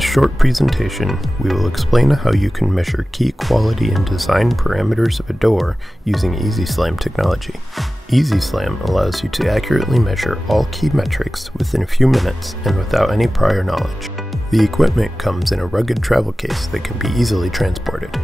short presentation, we will explain how you can measure key quality and design parameters of a door using EZSlam technology. EZSlam allows you to accurately measure all key metrics within a few minutes and without any prior knowledge. The equipment comes in a rugged travel case that can be easily transported.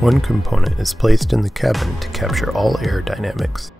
One component is placed in the cabin to capture all air dynamics.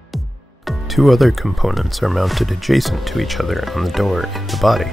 Two other components are mounted adjacent to each other on the door and the body.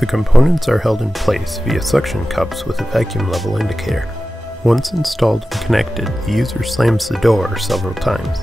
The components are held in place via suction cups with a vacuum level indicator. Once installed and connected, the user slams the door several times.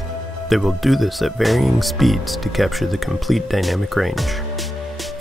They will do this at varying speeds to capture the complete dynamic range.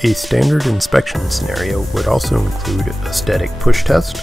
A standard inspection scenario would also include a static push test,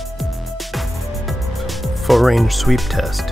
full range sweep test,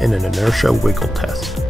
and an inertia wiggle test.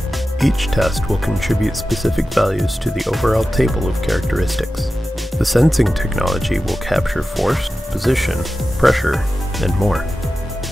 Each test will contribute specific values to the overall table of characteristics. The sensing technology will capture force, position, pressure, and more.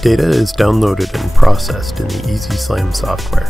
Data is downloaded and processed in the EZSlam software.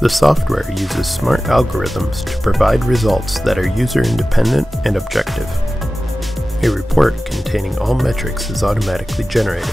The software uses smart algorithms to provide results that are user independent and objective. A report containing all metrics is automatically generated.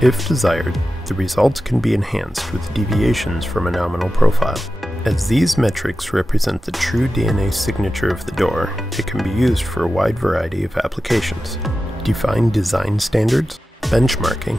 If desired, the results can be enhanced with deviations from a nominal profile. As these metrics represent the true DNA signature of the door, it can be used for a wide variety of applications. Define design standards, benchmarking,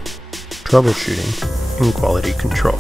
troubleshooting, and quality control.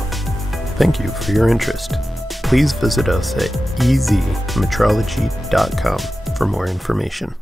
Thank you for your interest. Please visit us at ezmetrology.com for more information.